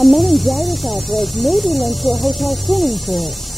A meningitis outbreak may be linked to a hotel swimming pool.